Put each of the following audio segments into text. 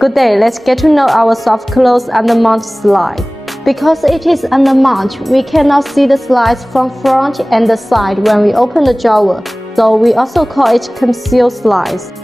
Good day, let's get to know our soft close undermount slide. Because it is undermount, we cannot see the slides from front and the side when we open the drawer, so we also call it concealed slides.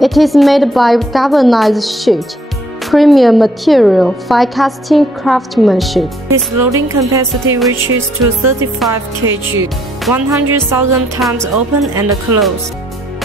It is made by galvanized sheet, premium material, fine casting craftsmanship. Its loading capacity reaches to 35 kg, 100,000 times open and closed.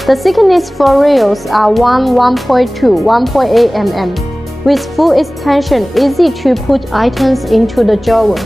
The thickness for rails are 1, 1.2, 1.8 mm. With full extension, easy to put items into the drawer.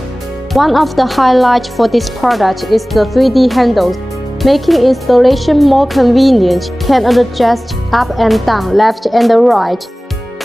One of the highlights for this product is the 3D handles, making installation more convenient, can adjust up and down, left and right,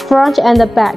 front and back.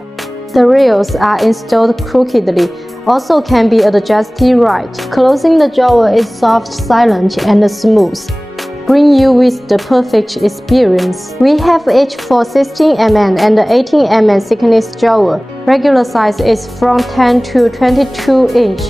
The rails are installed crookedly, also can be adjusted right. Closing the drawer is soft, silent, and smooth bring you with the perfect experience. We have each for 16mm and 18mm thickness drawer. Regular size is from 10 to 22 inch.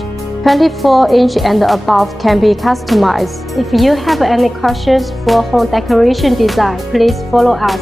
24 inch and above can be customized. If you have any questions for home decoration design, please follow us.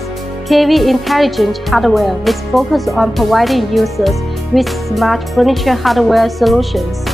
KAV Intelligent Hardware is focused on providing users with smart furniture hardware solutions.